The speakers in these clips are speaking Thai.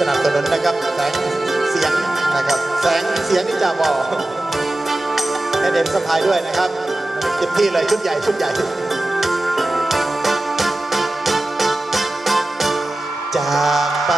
สนับสนุนนะครับ แสงเสียงนะครับ แสงเสียงนี่จะบอกให้เด่นสะพายด้วยนะครับเก็บที่เลยชุดใหญ่ชุดใหญ่จากป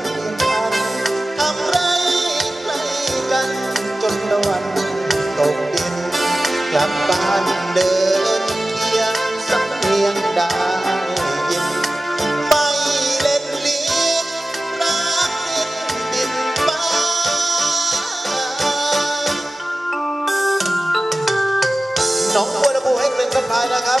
ายนะครับ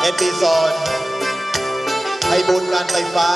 เอ็นปีโซนไทบุญการไฟฟ้า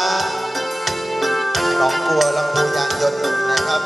หนองบัวลำพูยางยนต์นะครับ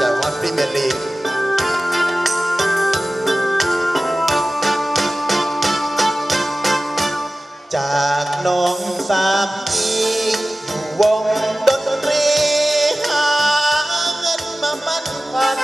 จากฮอตพรีเมียร์ลีกจากน้องสามปีอยู่วงดนตรีหาเงินมามั่นพัน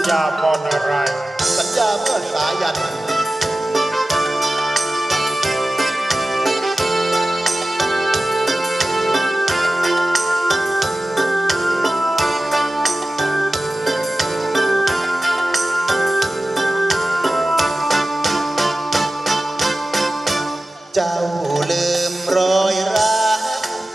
ญญาพรอะไร สัญญาเมื่อสายัน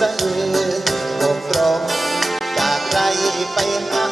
สะอื้นโอบตรมจากไรไปหา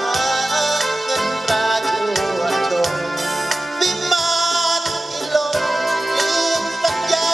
เงินตราชั่วชมวิมานที่ลงลืมสัญญา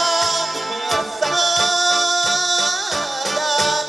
เมื่อสายัน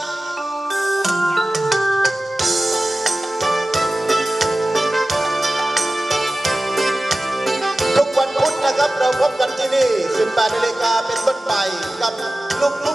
ทุกวันพุธนะครับเราพบกันที่นี่ 18นาฬิกาเป็นต้นไปกับลูก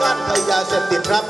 บ้านภัยยาเสพติดครับ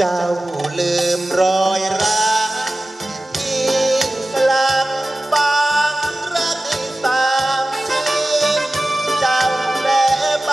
จ้าลืมรอยรักที่สลับบางรักตามชื่นเจ้าแลไป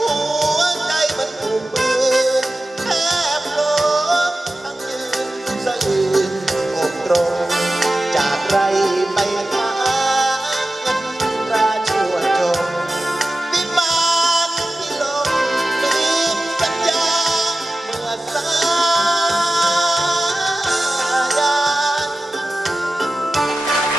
หัวใจมันถูกปืนแทบล้มทั้งยืนสะอื่นอกตรง